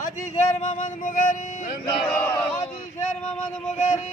हाजी शेर मोहम्मद मुगेरी। हाजी शेर मोहम्मद मुगेरी।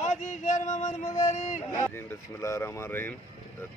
हाजी शेर मोहम्मद मुगेरी। जी बिस्मिल्लाह रहीम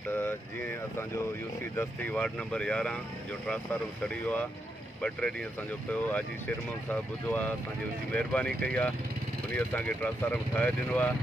त जीअं असांजो यूसी दस्ती वार्ड नंबर यारहं जो ट्रांसफार्म सड़ी वियो आहे ॿ टे ॾींहं असांजो पियो हाजी शेरमोहन साहिबु ॿुधो आहे असांजी महिरबानी कई आहे। उन असांखे ट्रांसफार्म ठाहे ॾिनो आहे।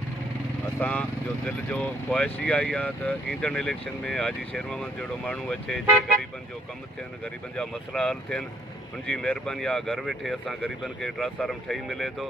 असांजो दिलि जो ख़्वाहिश इहा आई आहे त ईंदड़ इलेक्शन में हाजी शेर मोहम्मद जहिड़ो माण्हू अचे जीअं ग़रीबनि जो कमु थियनि ग़रीबनि जा मसइला हल थियनि उनजी महिरबानी आहे घर वेठे असां ग़रीबनि खे ट्रांसफार्म ठही मिले थो।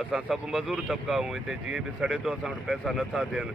असां सभु मज़दूर तबिका आहियूं हिते जीअं बि सड़े थो, असां पैसा नथा थियनि।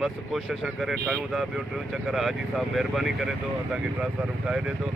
मस्तु कोशिशि करे ठाहियूं था ॿियो टियों चकर हाजी साहिबु महिरबानी करे थो, असांखे ट्रांसफार्म ठाहे ॾिए थो।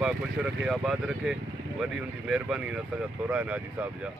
पाक ख़ुशि रखे, आबाद रखे। वॾी उनजी महिरबानी असांजा थोरा हाजी साहिब जा।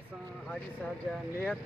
असां हाजी साहिब जा नियत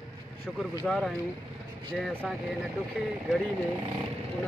शुक्रगुज़ार आहियूं, जंहिं असांखे हिन घड़ी में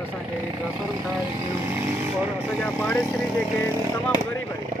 असांखे ट्रांसफार्म और असांजा पाड़ेसरी जेके ग़रीब आहिनि।